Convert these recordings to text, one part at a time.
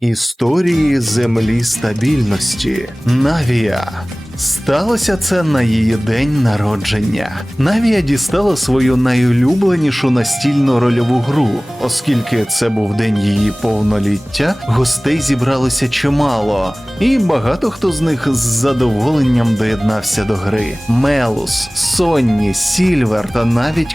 Історії землі стабільності. Навія. Сталося це на її день народження. Навія дістала свою найулюбленішу настільну рольову гру, оскільки це був день її повноліття, гостей зібралося чимало, і багато хто з них з задоволенням доєднався до гри: Мелус, Сонні, Сільвер та навіть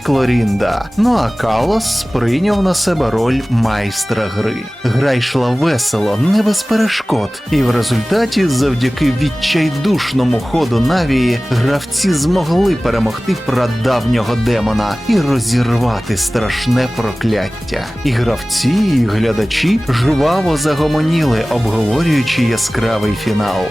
Клорінда. Ну а Калос прийняв на себе роль майстра гри. Гра йшла весело, не без перешкод, і в результаті, завдяки відчайдушному ходу Навії, гравці змогли перемогти прадавнього демона і розірвати страшне прокляття. І гравці, і глядачі жваво загомоніли, обговорюючи яскравий фінал.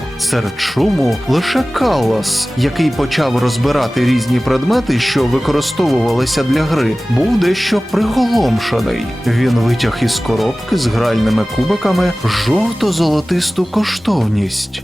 Серед шуму лише Каллас, який почав розбирати різні предмети, що використовувалися для гри, був дещо приголомшений. Він витяг із коробки з гральними кубиками жовто-золотисту коштовність.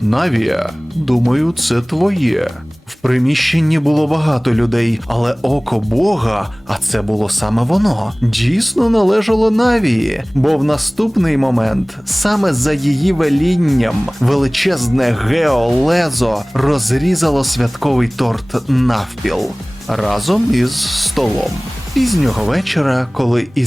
Навія, думаю, це твоє. В приміщенні було багато людей, але око Бога, а це було саме воно, дійсно належало Навії, бо в наступний момент, саме за її велінням, величезне геолезо розрізало святковий торт навпіл разом із столом. Пізнього вечора, коли і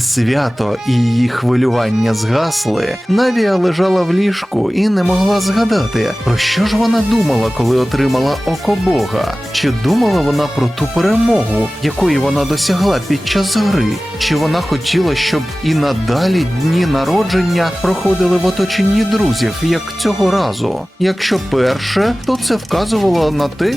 свято, і її хвилювання згасли, Навія лежала в ліжку і не могла згадати, про що ж вона думала, коли отримала око Бога. Чи думала вона про ту перемогу, якої вона досягла під час гри? Чи вона хотіла, щоб і надалі дні народження проходили в оточенні друзів, як цього разу? Якщо перше, то це вказувало на те,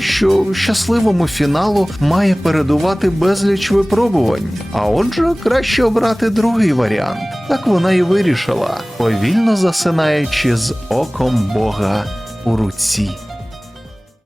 що щасливому фіналу має передувати безліч випробувань. А отже, краще обрати другий варіант. Так вона і вирішила, повільно засинаючи з оком Бога у руці.